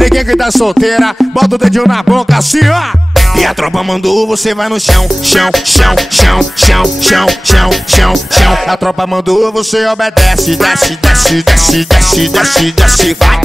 Ninguém que tá solteira, bota o dedinho na boca assim, ó. E a tropa mandou, você vai no chão, chão, chão, chão, chão, chão, chão, chão, chão. A tropa mandou, você obedece, desce, desce, desce, desce, desce, desce, vai.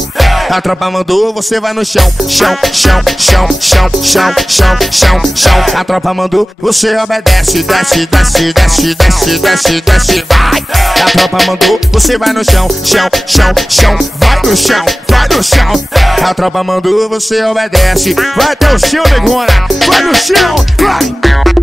A tropa mandou, você vai no chão, chão, chão, chão, chão, chão, chão, chão, chão. A tropa mandou, você obedece, desce, desce, desce, desce, desce, desce, vai. A tropa mandou, você vai no chão, chão, chão, chão, vai no chão, vai no chão. A tropa mandou, você obedece, vai teu chão, negona vai no chão, vai.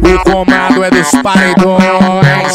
O comando é dos paredões.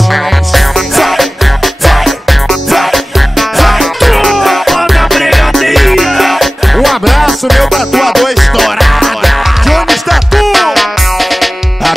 Vai, vai, vai, vai. Toma na brigadeira. Um abraço, meu tatuador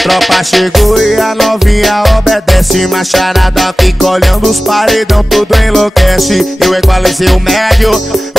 tropa chegou e a novinha obedece. Macharada fica olhando os paredão, tudo enlouquece. Eu equalizei o médio,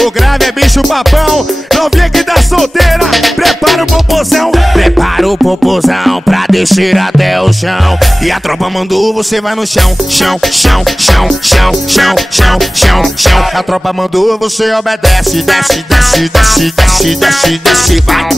o grave é bicho papão. Novinha que tá solteira, prepara o popozão. Prepara o popozão pra descer até o chão. E a tropa mandou, você vai no chão Chão, chão, chão, chão, chão, chão, chão, chão. A tropa mandou, você obedece. Desce, desce, desce, desce, desce, desce, vai.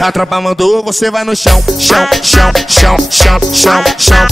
A tropa mandou, você vai no chão Chão, chão, chão, chão, chão, chão,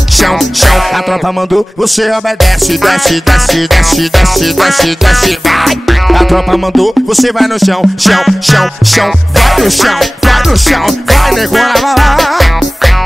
chão, chão. A tropa mandou, você obedece, desce, desce, desce, desce, desce, desce, vai. A tropa mandou, você vai no chão, chão, chão, chão, vai no chão, vai no chão, vai negona, vai lá.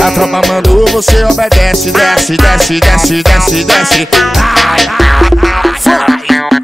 A tropa mandou, você obedece, desce, desce, desce, desce, desce. Vai, vai,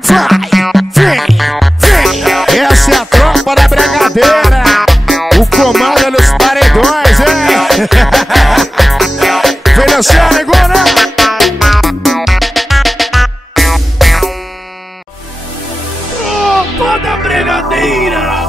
vai, vem, vem. Essa é a tropa da brigadeira. O comando é nos paredões, hein? Dançar, negona! Tropa da brigadeira.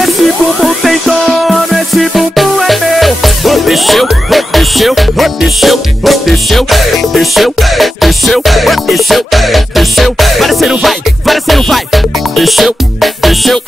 Esse bumbum tem dono, esse bumbum é meu. Desceu, desceu, desceu, desceu, desceu, desceu, desceu, desceu. Parceiro vai, parceiro vai. Desceu, desceu,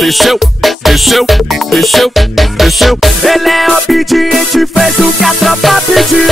desceu, desceu, desceu, desceu. Ele é obediente, fez o que a tropa pediu.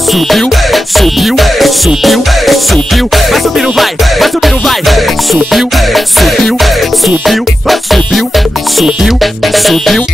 Subiu, subiu, subiu, subiu. Vai subindo, vai, vai subindo, vai. Subiu, subiu, subiu, subiu, subiu, subiu.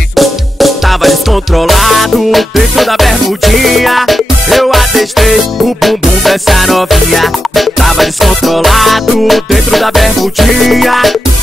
Tava descontrolado dentro da bermudinha. Eu adestrei o bumbum dessa novinha. Tava descontrolado dentro da bermudinha.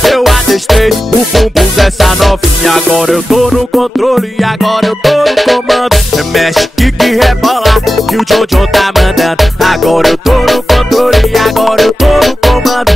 Eu adestrei o bumbum dessa novinha. Agora eu tô no controle, agora eu tô no comando. Mexe, que rebola, que o Jojo tá mandando. Agora eu tô no controle, agora eu tô no comando.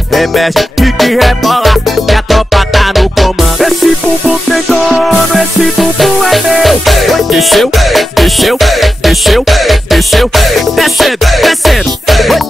Que que rebola, que a tropa tá no comando. Esse bumbum tem dono, esse bumbum é meu. Desceu, desceu, desceu, desceu, descendo, descendo.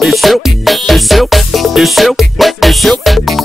Desceu, desceu, desceu,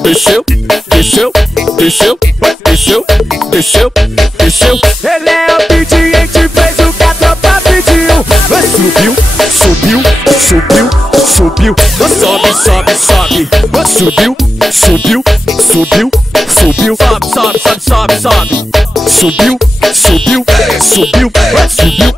desceu, desceu, desceu, desceu, desceu, desceu. Ele é obediente, fez o que a tropa pediu. Subiu, subiu, subiu, subiu. Sobe, sobe, sobe. Subiu, subiu, subiu, subiu. Sobe, sobe, sobe, sobe, sobe. Subiu, subiu, subiu, subiu.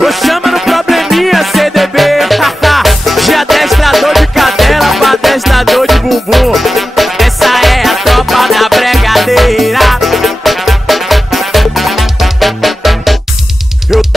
Ô, chama no probleminha, CDB. De adestrador de cadela pra adestrador de bumbum.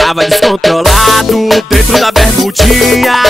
Tava descontrolado dentro da bermudinha.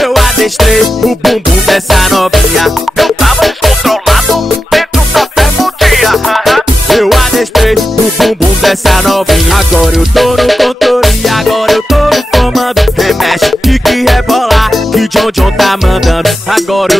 Eu adestrei o bumbum dessa novinha. Eu tava descontrolado dentro da bermudinha. Eu adestrei o bumbum dessa novinha. Agora eu tô no controle, agora eu tô no comando. Remexe, que rebolar, que John John tá mandando. Agora eu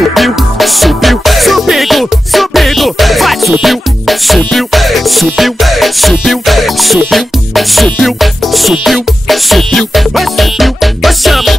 subiu, subiu, subigo, subigo, vai, subiu, subiu, subiu, subiu, subiu, subiu, subiu, subiu, vai, subiu, vai, chama.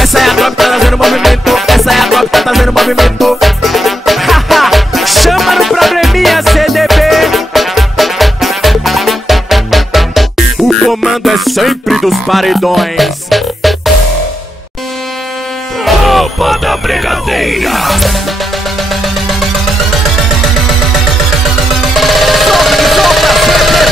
Essa é a drop que tá trazendo movimento, essa é a drop que tá trazendo movimento. Haha, chama no probleminha CDB. O comando é sempre dos paredões. Da Brigadeira.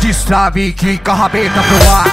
Destrave, quica, rabeta pro ar.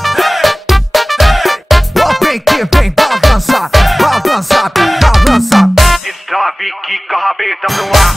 Oh, vem que vem, balança, balança, balança. Destrave, quica, rabeta pro ar.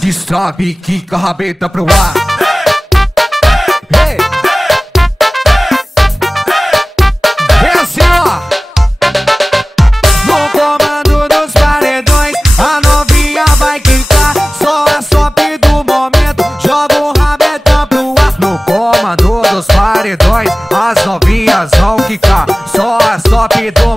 Destrave, quica, rabeta pro ar.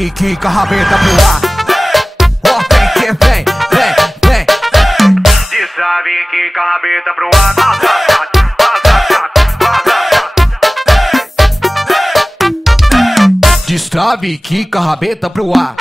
Destrave, quica, rabeta pro ar. Ó, vem que vem, vem, vem. Destrave, quica, rabeta pro ar. Destrave, quica, rabeta pro ar.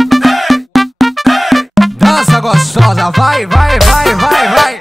Dança gostosa, vai, vai, vai, vai, vai.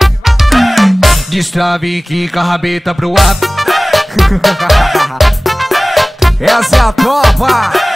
Destrave, quica, rabeta pro ar. Essa é a tropa.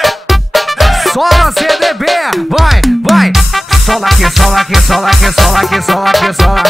Sola CDB, vai, vai. Sola aqui, sola aqui, sola aqui, sola aqui, sola aqui, sola.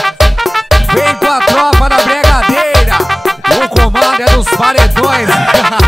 Vem com a tropa da bregadeira. O comando é dos paredões.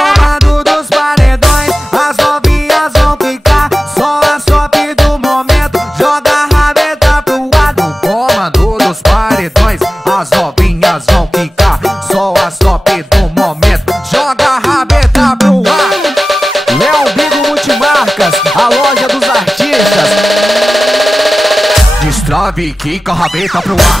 Destrave, quica a rabeta pro ar.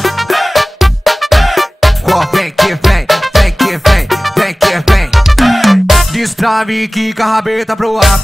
Oh, vem que vem, vem que vem, vem que vem. Destrave, quica a rabeta pro ar.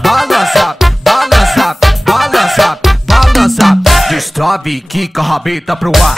Balança, balança, balança, balança. Destrave, quica a rabeta pro ar.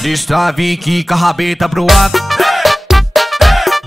Destrave, quica a rabeta pro ar.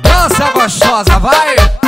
Dança gostosa, vai!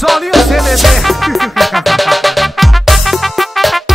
Solinho CDB.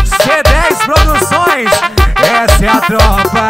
C10 Produções, essa é a tropa.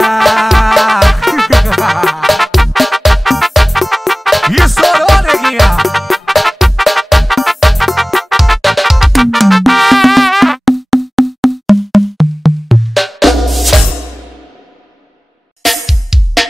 Estourou, neguinha.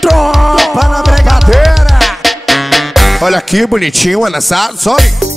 Tropa na bregadeira. Olha aqui, bonitinho, dançado, sobe.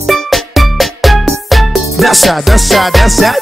Dança, dança, dança.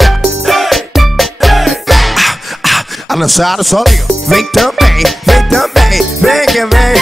A dançar solinho. Vem também, vem também, vem que vem.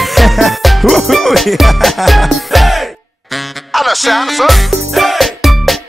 Ui. A dançar solinho.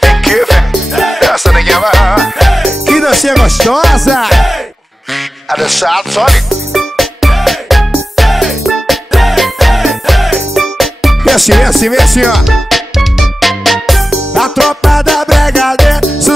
Vem que vem. Dança, ninguém vai. Que dancinha gostosa. A dançar solinho. Vem assim, vem assim, vem assim, ó.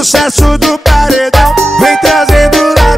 Sucesso do paredão. Vem trazendo lá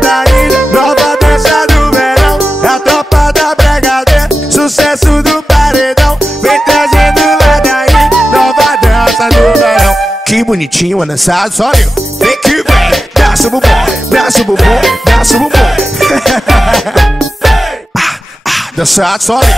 nova dança do verão. A tropa da bregadeira, sucesso do paredão. Vem trazendo lá nova dança do verão. Que bonitinho, dançado, só eu. Vem que vem, dança o bumbum, dança o bumbum, dança o bumbum. ah, ah, dançado, só eu.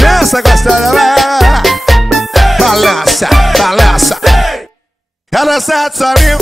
Dança gostosa. Balança, balança. Dançado sozinho.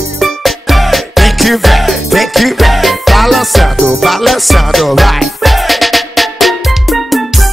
Vem que vem, vem que vem. Balançando, balançando, vai.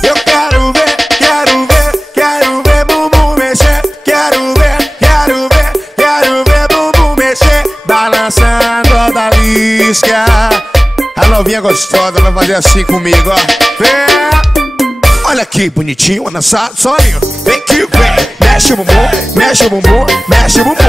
Eu quero ver, quero ver, quero ver bumbum mexer. Quero ver, quero ver, quero ver bumbum mexer. Balançando a lisca. A novinha gostosa vai fazer assim comigo. Olha que bonitinho, dançado sozinho. Vem vem, mexe o bumbum, mexe o bumbum, mexe o bumbum.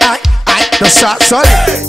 Ai, ai, dançado sozinho.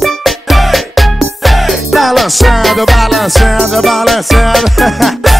Balançando, balançando, balançando.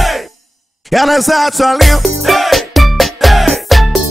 É dançado sozinho.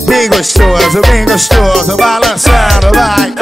Bem gostoso, bem gostoso, balançando, vai.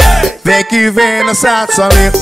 Vem que vem dançando solinho.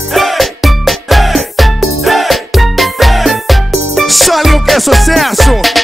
Solinho que é sucesso.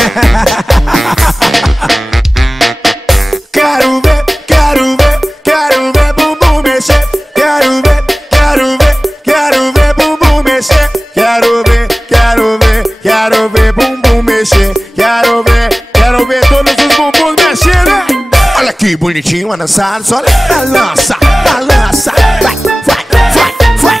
Bonitinho, dançado, só balança, balança, vai, vai, vai, vai,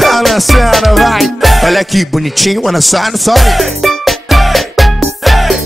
balançando, vai. Olha que bonitinho, dançado, só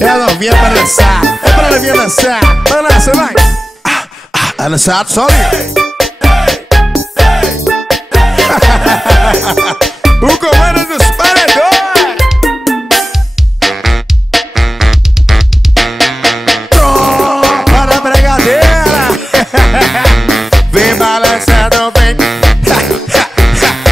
é novinha pra dançar, é pra novinha dançar. Balança, vai. Ah, ah, dançado só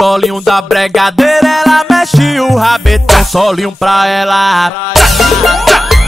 solinho da bregadeira ela mexe o rabetão, solinho pra ela.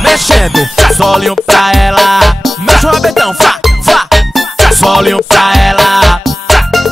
Mexendo, solinho pra ela. Mexe o rabetão, vá, vá. Solinho pra ela.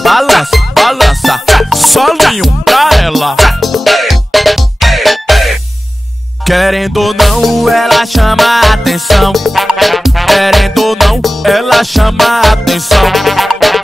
Balança, balança, solinho pra ela. Querendo ou não, ela chama a atenção. Querendo ou não, ela chama a atenção.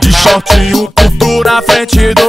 De shortinho curto na frente do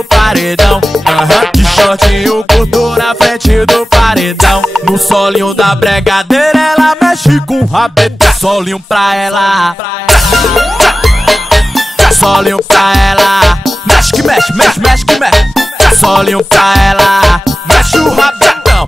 paredão. Aham, de shortinho curto na frente do paredão. No solinho da bregadeira, ela mexe com o rabetão. Solinho pra ela. Solinho pra ela. Mexe que mexe, mexe, mexe que mexe. Solinho pra ela. Mexe o rabetão.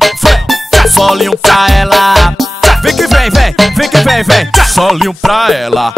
Solinho pra ela. Vem que vem, vem, vem que vem, vem. Solinho pra ela.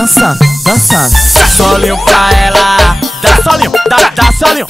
Dançando, dançando. Solinho pra ela. Dá solinho, dá, dá solinho.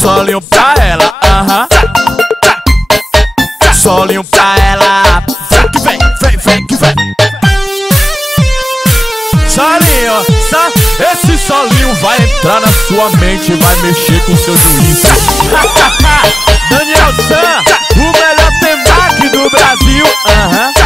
Solinho pra ela, aham. Solinho pra ela. Vem que vem, vem, vem que vem. Solinho, só esse solinho vai entrar na sua mente vai mexer com seu juízo. Daniel San, o melhor temaki do Brasil. Aham.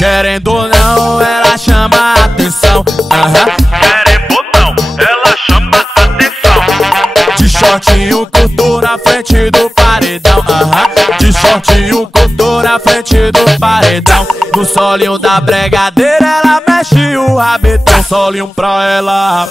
Querendo ou não, ela chama a atenção. Aham. Querendo ou não, ela chama atenção. De shortinho curto na frente do paredão. Aham. De shortinho curto na frente do paredão. No solinho da bregadeira, ela mexe o rabetão. Solinho pra ela.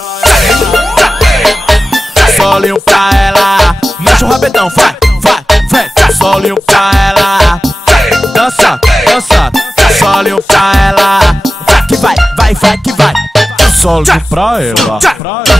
Solinho pra ela. Mexe o rabetão, vai, vai, vem. Solinho pra ela. Dança, dança. Vai, que vai. Solinho pra ela.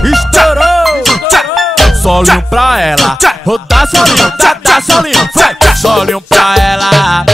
Estourou. Solinho pra ela. Rodar solinho, dá solinho. Solinho pra ela.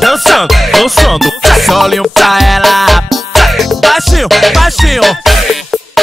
Dançando, dançando. Solinho pra ela. Baixinho, baixinho.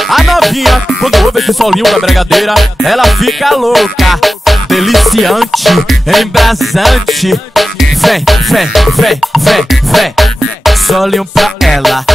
A novinha, quando ouve esse solinho da bregadeira, ela fica louca, deliciante, embrasante. Vem, vem, vem, vem, vem. Solinho pra ela.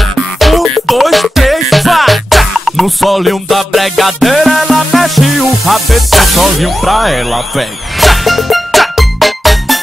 No solinho da bregadeira, ela mexe o rabetão. Solinho pra ela, vem.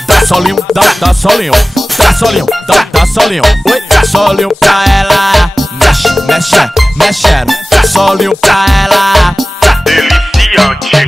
Dá solinho, dá, dá solinho, dá solinho, dá, dá solinho. Oi, solinho pra ela. Mexe, mexe, mexendo. Solinho pra ela. Deliciante.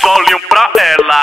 Solinho pra ela.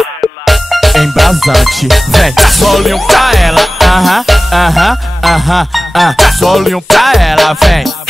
Embrasante, vem, solinho pra ela, aham, aham, aham, ah, solinho pra ela, vem.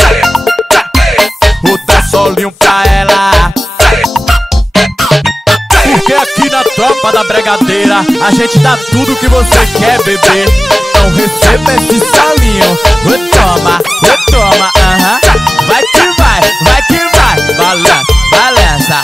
Solinho pra ela. Porque aqui na tropa da bregadeira a gente dá tudo que você quer, bebê. Então receba esse solinho. Oi, toma, oi, toma, aham. Vai que vai, vai que vai. Balança, balança.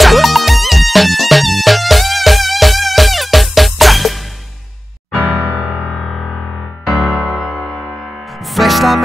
Festa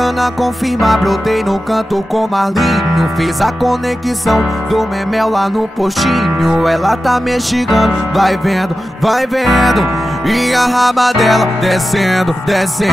americana confirma, brotei no canto com Marlinho. Fiz a conexão do memel lá no postinho. Ela tá mexicando, vai vendo, vai vendo. E a raba dela descendo, descendo.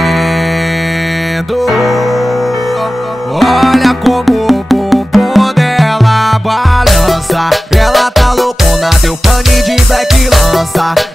Olha como o bumbum dela balança. Ela tá loucona, deu pane de black lança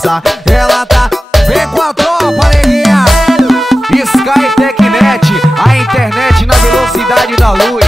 lança Ela tá, vem com a tropa, neguinha Sky Tecnet, a internet na velocidade da luz.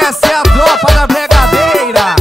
Essa é a tropa da brigadeira.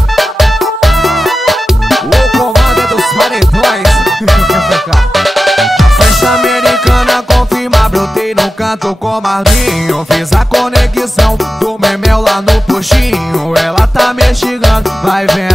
O comando é dos paredões. Festa americana confirma, brotei no canto com Marlinho. Fiz a conexão do memel lá no postinho. Ela tá mexigando, vai vendo,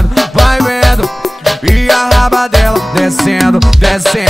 dela descendo, descendo.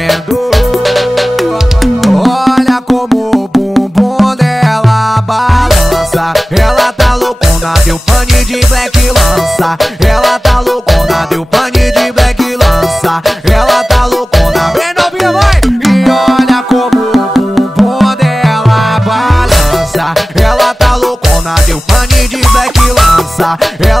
Olha como o bumbum dela balança. Ela tá loucona, deu pane de black lança. Ela tá loucona, deu pane de black lança. Ela tá loucona, vem novinha vai! E olha como o bumbum dela balança. Ela tá loucona, deu pane de black lança. Ela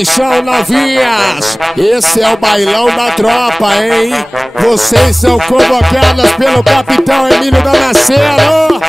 Atenção novinhas, esse é o bailão da tropa, hein? Vocês são convocadas pelo capitão Emílio Damasceno.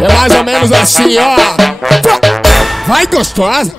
É mais ou menos assim, ó. Vai gostosa.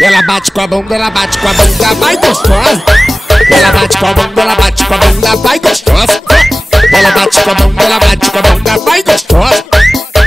Ela bate com a bunda, ela bate com a bunda, vai gostosa. Ela bate com a bunda, ela bate com a bunda, vai gostosa. Ela bate com a bunda, ela bate com a bunda, vai gostosa.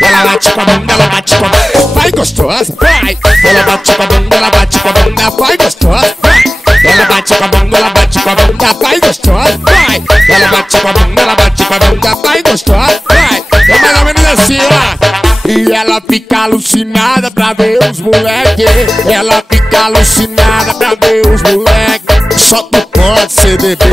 Ela bate com a bunda, ela bate com a bunda, vai gostosa. Vai. Ela bate com a bunda, ela bate com a bunda, vai gostosa. Vai. Ela bate com a bunda, ela bate com a bunda, vai gostosa. Vai. Ela bate com a bunda, ela bate com a bunda, vai gostosa. Vai. É mais ou menos assim, ó. E ela fica alucinada pra ver os moleque Ela fica alucinada pra ver os moleque Só tu pode CDB,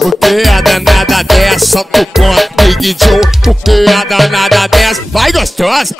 porque a danada dessa Só tu pode Big Joe, porque a danada dessa Vai gostosa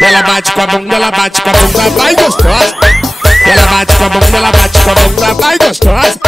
Ela bate com a bunda, ela bate com a bunda, vai gostosa Ela bate com a bunda, ela bate com a bunda, vai gostosa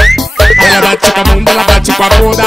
Ela bate com a bunda, ela bate com a bunda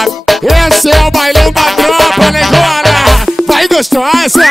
Esse é o bailão da tropa, negona vai gostosa.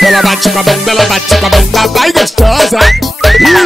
Ela bate com a bunda, ela bate com a bunda, vai gostosa.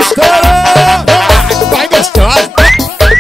Estourou, vai gostosa.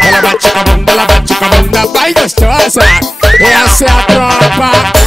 Ela bate com a bunda, ela bate com a bunda, vai gostosa. Essa é a tropa.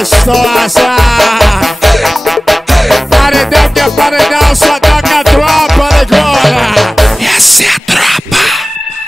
Gostosa. Paredão que é paredão, só toca a tropa, negona. Essa é a tropa.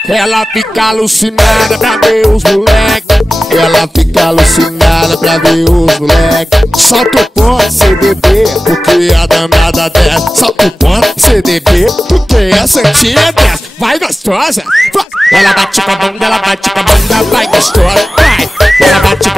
Ela fica alucinada pra ver os moleque Ela fica alucinada pra ver os moleque Só tu pode CDB, porque a danada desce Só tu pode CDB, porque a santinha desce Vai gostosa, vai. Ela bate com a bunda, ela bate com a bunda, vai gostosa, vai Ela bate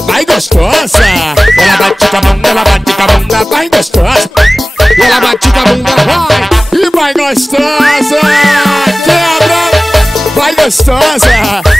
vai gostosa Ela bate com a bunda, ela bate com a bunda, vai gostosa Ela bate com a bunda, vai E vai gostosa Quebra, vai gostosa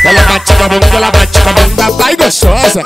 Ela bate com a bunda, ela bate com a bunda, vai gostosa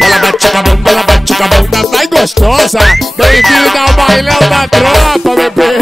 Ela bate com a bunda, ela bate com a bunda, vai gostosa Bem-vinda ao bailão da tropa, bebê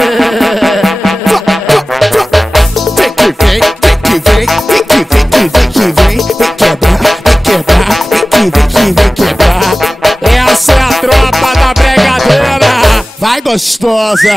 Vem que vem, vem que vem, vem que vem, vem que vem, vem quebrar, que vem que vem quebrar. Essa é a tropa da bregadeira, vai gostosa.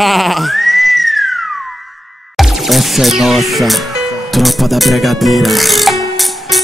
Essa é nossa tropa da bregadeira,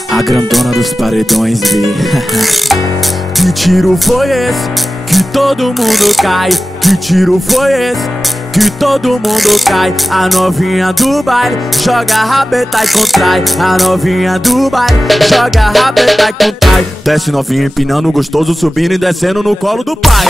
a grandona dos paredões, que tiro foi esse? Que todo mundo cai. Que tiro foi esse? Que todo mundo cai. A novinha do baile joga rabeta e contrai. A novinha do baile joga rabeta e contrai. Desce novinha empinando gostoso, subindo e descendo no colo do pai.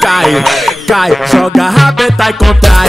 Cai, cai, joga rabeta e contrai.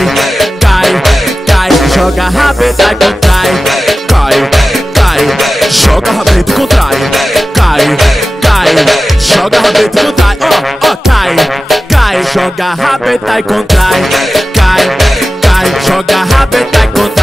Cai, cai, joga rabeta e contrai. Cai, cai, joga rabeta e contrai. Cai, cai, joga rabeta e contrai. Ó, ó, cai, cai, joga rabeta e contrai.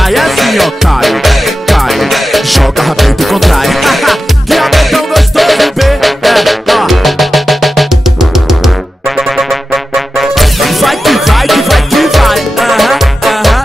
É assim, ó, cai, cai, joga a rabeta e contrai. que rabetão gostoso, bê. É, ó. Vai que vai, que vai que vai. Aham, aham.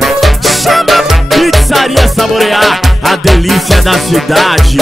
Chama Pizzaria Saborear, a delícia da cidade.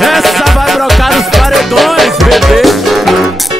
Essa vai brocar os paredões, bebê.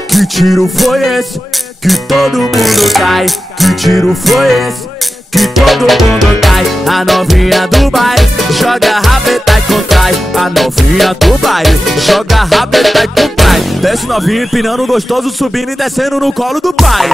Que tiro foi esse? Que todo mundo cai. Que tiro foi esse? Que todo mundo cai. A novinha do baile joga rabeta e contrai. A novinha do baile joga rabeta e contrai. Desce novinha empinando gostoso, subindo e descendo no colo do pai.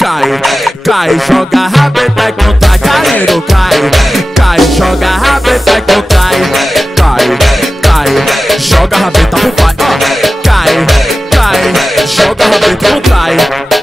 Cai, cai, joga rabeta e contrai. Caindo, cai, cai, joga rabeta e contrai. Cai, cai, joga rabeta pro pai. Ó, cai, cai, joga rabeta e contrai.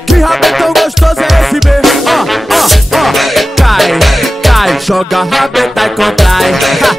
Joga rabeta e contrai. Ha,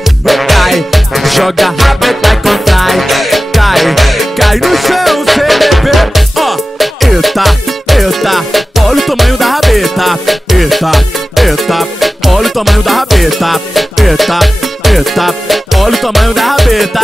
cai, joga rabeta e contrai. Cai, cai no chão, CDB. Ó, eita, eita, olha o tamanho da rabeta. Eita, eita, olha o tamanho da rabeta. Eita, eita, olha o tamanho da rabeta.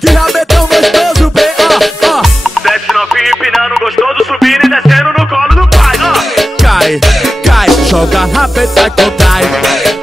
que rabetão gostoso, bê. Ó, ó. Desce novinho empinando gostoso, subindo e descendo no colo do pai. Ó. cai, cai, joga rabeta e contrai,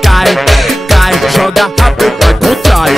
joga a rabeta e contrai,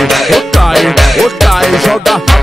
ô cai, joga. a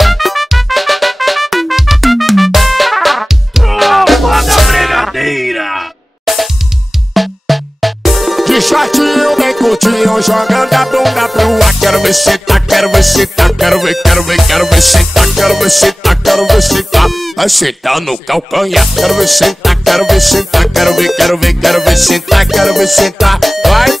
shortinho bem curtinho, jogando a bunda pro ar. Quero ver sentar, quero ver sentar, quero ver, quero ver, quero ver sentar, quero ver sentar, quero ver sentar. Vai sentar no calcanhar. Quero ver sentar, quero ver sentar, quero ver, quero ver, quero ver sentar, quero ver sentar. Vai,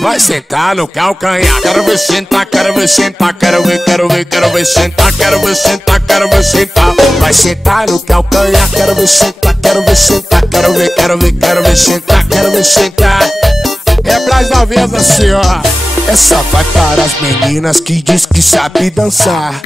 vai sentar no calcanhar. Quero ver sentar, quero ver sentar, quero ver, quero ver, quero ver sentar, quero ver sentar, quero ver sentar. Vai sentar no calcanhar. Quero ver sentar, quero ver sentar, quero ver, quero ver, quero ver sentar, quero ver sentar. É pras novinhas assim, ó. Essa vai para as meninas que diz que sabe dançar.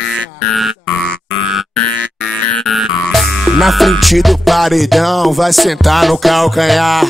Na frente do paredão, vai sentar no calcanhar.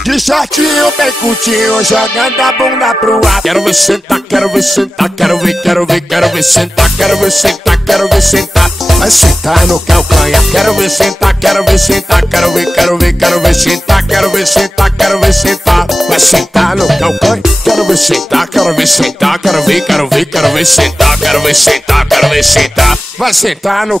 Shortinho bem curtinho, jogando a bunda pro ar. Quero ver sentar, quero ver sentar, quero ver, quero ver, quero ver sentar, quero ver sentar, quero ver sentar. Vai sentar no calcanhar. Quero ver sentar, quero ver sentar, quero ver, quero ver, quero ver sentar, quero ver sentar, quero ver sentar. Vai sentar no calcanhar. Quero ver sentar, quero ver sentar, quero ver, quero ver, quero ver sentar, quero ver sentar, quero ver sentar. Vai sentar no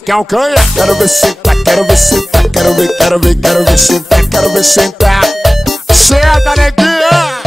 calcanhar. Quero ver sentar, quero ver sentar, quero ver, quero ver, quero ver sentar, quero ver sentar. Senta, neguinha!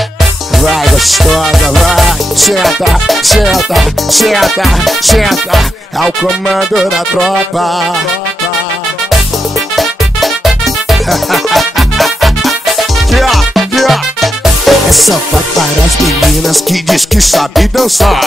Vai gostosa, vai! Senta, senta, senta, senta! Ao comando da tropa! Essa vai para as meninas que diz que sabe dançar!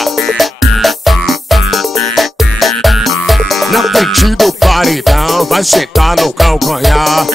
Na frente do paredão, vai sentar no calcanhar!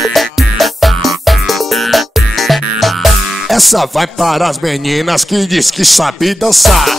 Essa vai para as meninas que diz que sabe dançar.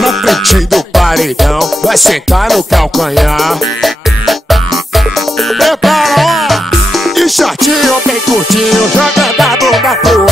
Na frente do paredão, vai sentar no calcanhar. Prepara! E shortinho bem curtinho, jogando a bunda pro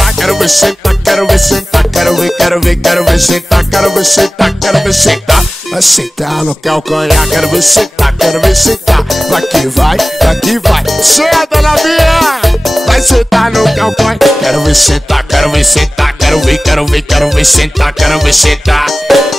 ver sentar, quero ver sentar, quero ver, quero ver, quero ver sentar, quero ver sentar, quero ver sentar. Vai sentar no calcanhar, quero ver sentar, quero ver sentar. Vai que vai, vai que vai. Senta na minha! Vai sentar no calcanhar. Quero ver sentar, quero ver sentar, quero ver, quero ver, quero ver sentar, quero ver sentar.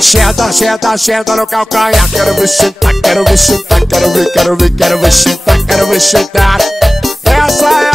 Senta, senta, senta no calcanhar. Quero ver sentar, quero ver sentar, quero ver, quero ver, quero ver sentar, quero ver sentar. Essa é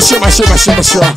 Samba, chama, chama, chama, chama.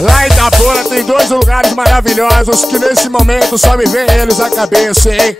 Lá em Itapora tem dois lugares maravilhosos que nesse momento só me vem eles à cabeça, hein?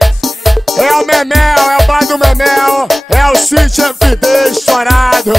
É o Memel, é o bar do Memel, é o Sítio FD estourado.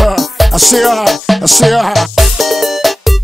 Assim ó, assim ó.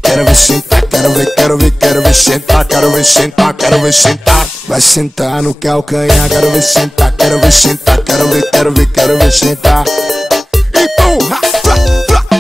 Quero ver sentar, quero ver, quero ver, quero ver sentar, quero ver sentar, quero ver sentar. Vai sentar no calcanhar, quero ver sentar, quero ver sentar, quero ver, quero ver, quero ver sentar. Flá, flá, flá.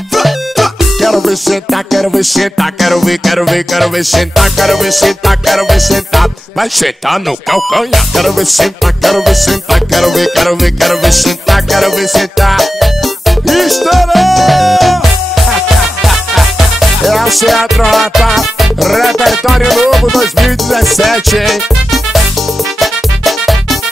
Quero ver sentar, quero ver sentar, quero ver, quero ver, quero ver sentar, quero ver sentar, quero ver sentar. Vai sentar no calcanhar, quero ver sentar, quero ver sentar, quero ver, quero ver, quero ver sentar, quero ver sentar. Estourou! É a tropa, repertório novo 2017, hein?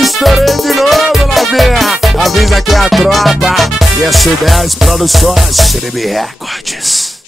Estourei de novo, novinha. Avisa que é a tropa e a C10 Produções, CDB Records.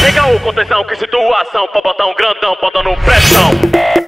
Chega o contenção, que situação pra botar um grandão, botando pressão.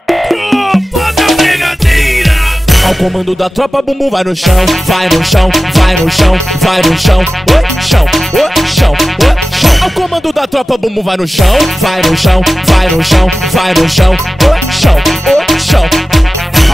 Comando da tropa, bumbum vai no chão, vai no chão, vai no chão, vai no chão, oi, chão, oi, chão, oi, chão. Ao comando da tropa, bumbum vai no chão, vai no chão, vai no chão, vai no chão, oi, chão, oi, chão.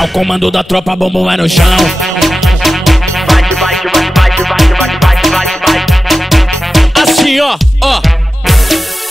Ao comando da tropa, bumbum vai no chão. Vai vai vai vai vai vai vai vai vai. Assim, ó, ó.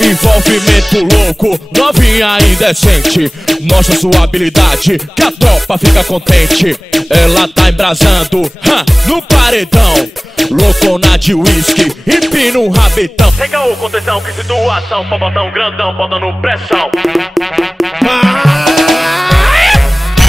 Envolvimento louco, novinha indecente. Mostra sua habilidade, que a tropa fica contente. Ela tá embrasando, hã, no paredão. Loucona de whisky, empina um rabetão. Chega o contenção, que situação Pra botar um grandão, botando pressão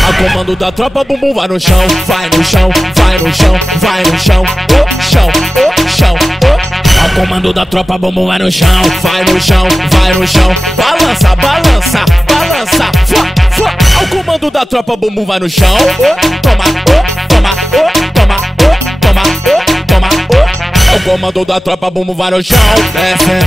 A comando da tropa, bumbum vai no chão, vai no chão, vai no chão, vai no chão, o chão, o chão, o. Ao comando da tropa, bumbum vai no chão, vai no chão, vai no chão, balança, balança, balança, fua, fua. Ao comando da tropa, bumbum vai no chão, o, toma, o, toma, o, toma, o, toma, o, toma, o. Ao comando da tropa, bumbum vai no chão, desce,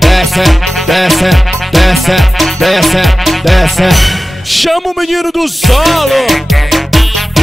desce, desce, desce, desce, desce. Chama o menino do solo.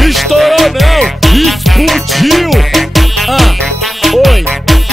Estourou não, explodiu. Ah, oi,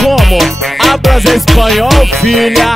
como? Hablas espanhol, filha?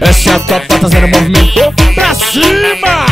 Essa é a tá trazendo movimento pra cima.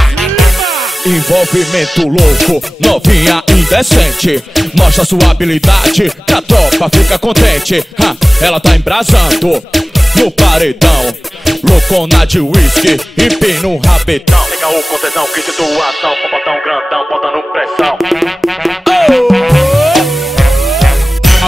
Envolvimento louco, novinha indecente. Mostra sua habilidade, que a tropa fica contente. Ah, ela tá embrasando no paredão. Loucona de whisky, empina um rabetão. Chega o contenção, que situação um grandão, botando pressão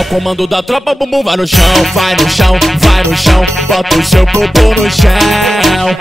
Ao comando da tropa, bumbum vai no chão, vai no chão, vai no chão, bota o seu bumbum no chão.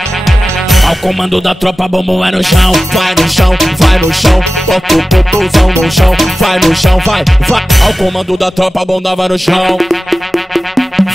Ao comando da tropa, bumbum vai no chão, vai no chão, vai no chão, bota o popozão no chão, vai no chão, vai, vai. Ao comando da tropa, bunda vai no chão.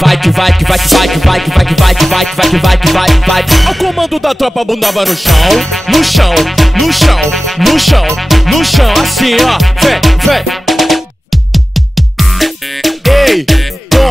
Vai que vai que vai que vai que vai que vai que vai que vai que vai que vai que vai que vai. Ao comando da tropa, bunda vai no chão, no chão, no chão, no chão, no chão, assim ó, vem, vem.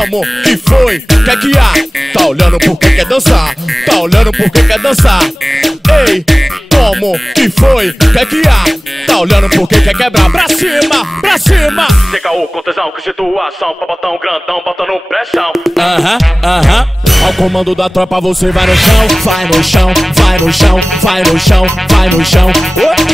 Como que foi? Que que há? Tá olhando porque quer dançar? Tá olhando porque quer dançar? Ei, como que foi? Que que há? Tá olhando porque quer quebrar? Pra cima, pra cima! Chega o contenção, que situação Pra botar um grandão, botando pressão Aham, aham. Ao comando da tropa você vai no chão, vai no chão, vai no chão, vai no chão, vai no chão.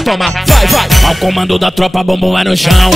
Toma, vai, vai. Ao comando da tropa, bumbum vai no chão.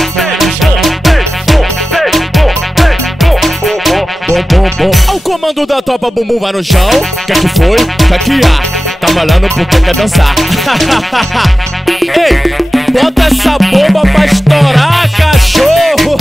Bom, bom, bom. Ao comando da tropa, bumbum vai no chão. Que que foi? Que que há? Tá malhando porque quer dançar. Ei, bota essa bomba pra estourar, cachorro.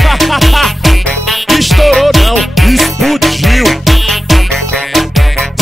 Estourou não, explodiu.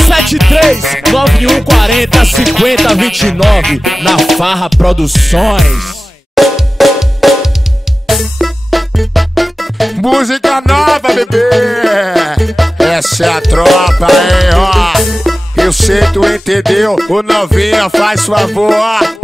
73 9140 5029 na Farra Produções. Música nova, bebê. Essa é a tropa, hein, ó. Eu sei tu entendeu, o novinha faz favor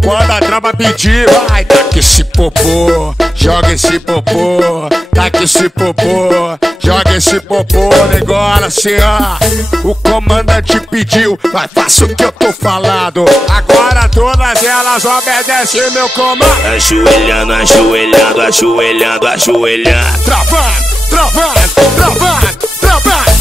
Quando a tropa pedir, vai Taca esse popô, joga esse popô Taca esse popô, joga esse popô Negócio assim ó. O comandante pediu, vai faça o que eu tô falando Agora todas elas obedecem meu comando. Ajoelhando, ajoelhando, ajoelhando, ajoelhando. Travando, travando, travando, travando.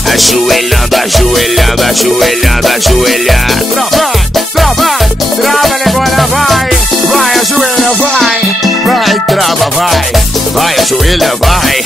Ajoelhando, ajoelhando, ajoelhando, ajoelhando. Travando, travando, trava negócio vai. Vai, ajoelha, vai. Vai, trava, vai. Vai, ajoelha, vai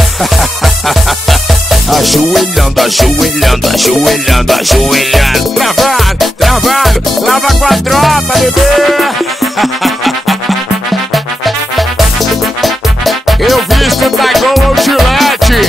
Ajoelhando, ajoelhando, ajoelhando, ajoelhando. Travando, travando, lava com a tropa, bebê. Eu visto da Gol Gillette.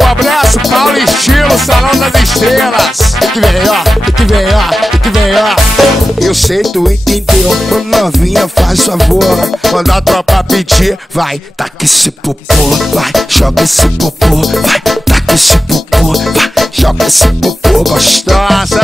Um abraço, Paulo Estilo, Salão das Estrelas. Que vem, ó, que vem, ó, que vem, ó Eu sei, tu entendeu, novinha, faz favor. Quando a tropa pedir, vai, taca esse popô. Vai, joga esse popô, vai, taca esse popô. Vai, joga esse popô. Gostosa.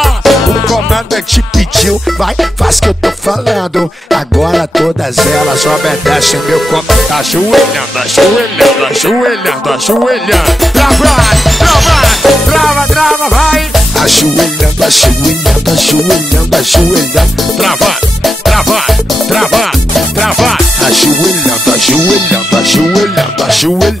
O comandante pediu, vai, faz que eu tô falando. Agora todas elas obedecem meu comando Ajoelhando, ajoelhando, ajoelhando, ajoelhando. Travando, travando, trava, trava, vai. Ajoelhando, ajoelhando, ajoelhando, ajoelhando. Travando, travando, travando, travando Ajoelhando, ajoelhando, ajoelhando, ajoelhando.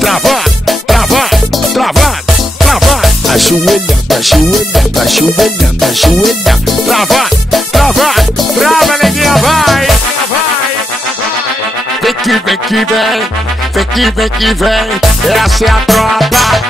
Travando, travando, travando, ajoelha, ajoelha, ajoelha, ajoelha. Trava, trava, trava, neguinha, vai, vai. Vem que vem que vem, vem que vem que vem. Essa é a tropa.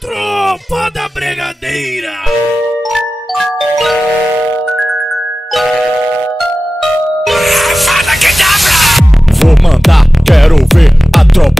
tropa da bregadeira.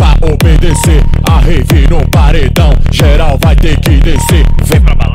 A tropa obedecer. A rave no paredão, geral vai ter que descer. Vem Pra balada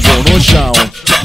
bom no chão.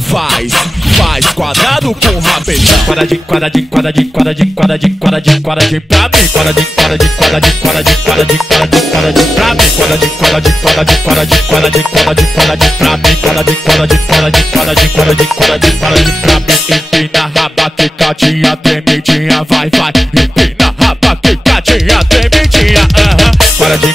Faz, faz quadrado com rabetão. Quadradinho, quadradinho, quadradinho, quadradinho, quadradinho, quadradinho, quadradinho pra mim. Quadradinho, quadradinho, quadradinho, quadradinho, quadradinho, quadradinho, quadradinho pra mim. Quadradinho, quadradinho, quadradinho, quadradinho, quadradinho, quadradinho, quadradinho pra mim. Quadradinho, quadradinho, quadradinho, quadradinho, quadradinho, quadradinho, quadradinho pra mim. Empina a raba, quicadinha, tremidinha, vai, vai. Empina a raba, quicadinha, tremidinha, aham. Quadradinho,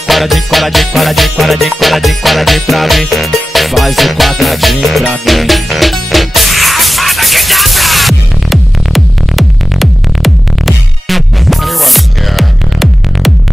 quadradinho, quadradinho, quadradinho, quadradinho, quadradinho, quadradinho pra mim. Faz o quadradinho pra mim.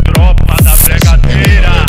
Tropa da bregadeira.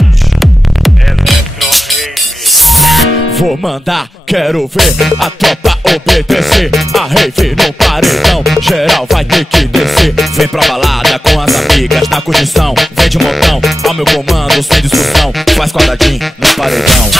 Vou mandar, quero ver a tropa obedecer. A rave no paredão, geral vai ter que descer. Vem pra balada com as amigas na condição. Vem de montão, ao meu comando, sem discussão. Faz quadradinho no paredão.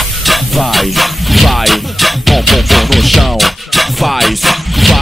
Vai, vai, bom, bom no chão. Faz,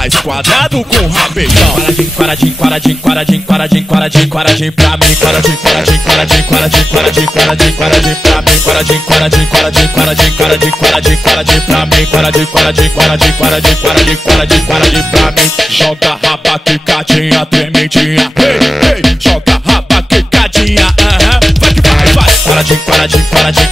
faz quadrado com rabetão. Quadradinho, quadradinho, quadradinho, quadradinho, quadradinho, quadradinho, quadradinho pra mim. Quadradinho, quadradinho, quadradinho, quadradinho, quadradinho, quadradinho, quadradinho pra mim. Quadradinho, quadradinho, quadradinho, quadradinho, quadradinho, quadradinho, quadradinho pra mim. Quadradinho, quadradinho, quadradinho, quadradinho, quadradinho, quadradinho, quadradinho pra mim. Joga raba, quicadinha, tremidinha. Ei, ei, joga raba, quicadinha, aham. Vai que vai, vai. Quadradinho, quadradinho, quadradinho,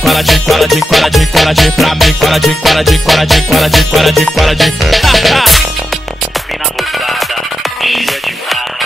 quadradinho, quadradinho, quadradinho, quadradinho pra mim. Quadradinho, quadradinho, quadradinho, quadradinho, quadradinho, quadradinho. Fina abusada, cheia de marra.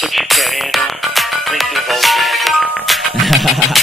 Tô te querendo, vem se envolvendo.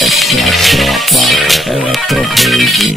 Essa é a tropa Electro Rave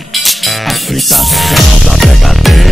A fritação da brigadeira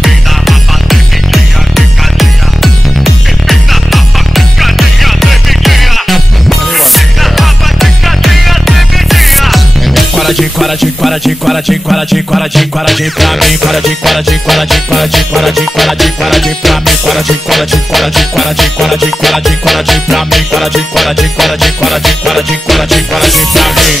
tremidinha. Quadradinho, quadradinho, quadradinho, quadradinho, quadradinho, quadradinho, quadradinho pra mim. Quadradinho, quadradinho, quadradinho, quadradinho, quadradinho, quadradinho, quadradinho pra mim. Quadradinho, quadradinho, quadradinho, quadradinho, quadradinho, quadradinho, quadradinho pra mim. Quadradinho, quadradinho, quadradinho, quadradinho, quadradinho, quadradinho, quadradinho pra mim.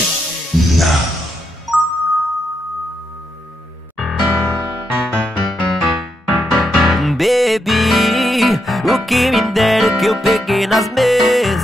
Bebi o que me deram que eu peguei nas mesas.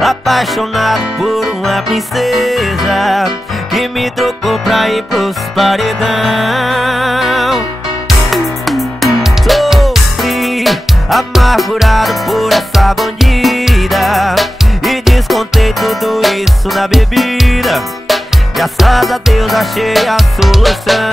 Apaixonado por uma princesa pra ir pros paredão. Sofri, amargurado por essa bandida E descontei tudo isso na bebida Graças a Deus achei a solução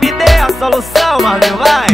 Me dê a solução, Marlon, vai!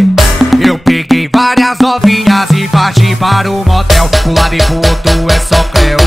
Eu peguei várias novinhas e parti para o motel. O lado e pro outro é só Cleo,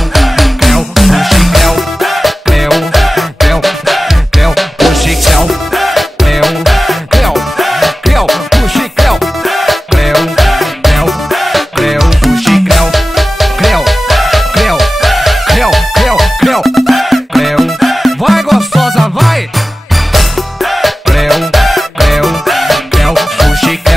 Cleo,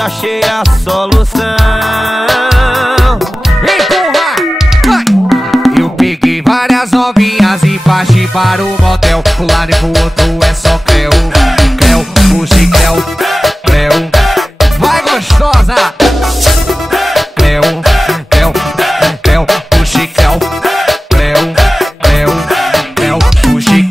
Deus achei a solução Empurra! Vai! Eu peguei várias novinhas e parti para o